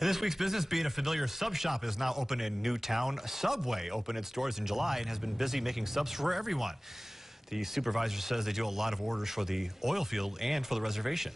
In this week's business being a familiar sub shop is now open in New Town. Subway opened its doors in July and has been busy making subs for everyone. The supervisor says they do a lot of orders for the oil field and for the reservation.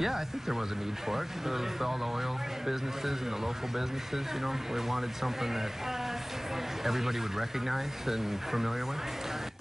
Yeah, I think there was a need for it. With all the oil businesses and the local businesses, you know, we wanted something that everybody would recognize and familiar with.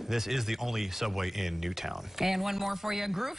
This is the only Subway in New Town. And one more for you. Groove